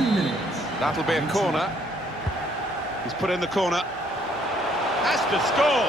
two minutes. That'll be a corner. He's put in the corner. Has to score.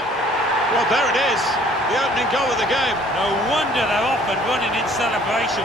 Well, there it is. The opening goal of the game. No wonder they're off and running in celebration.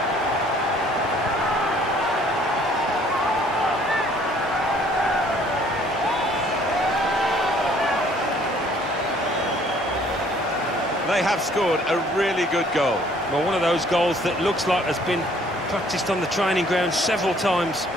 They have scored a really good goal. Well, one of those goals that looks like has been practiced on the training ground several times.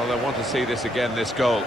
Well, they want to see this again, this goal.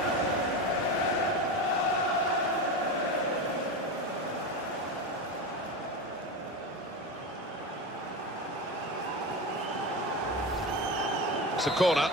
It's a corner.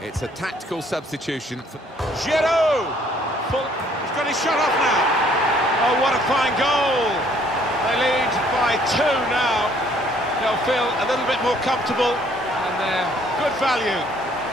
It's a tactical substitution for Giroud! He's got his shot off now. Oh, what a fine goal! They lead by two now. They'll feel a little bit more comfortable and they're good value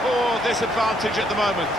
for this advantage at the moment.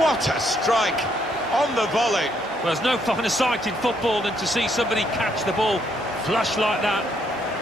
What a strike on the volley. Well, there's no finer sight in football than to see somebody catch the ball flush like that.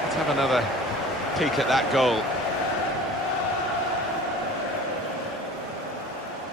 Let's have another peek at that goal.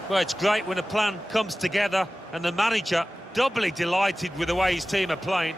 Well, it's great when a plan comes together and the manager doubly delighted with the way his team are playing.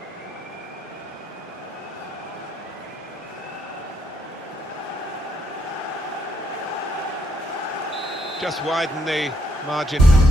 Just widen the margin.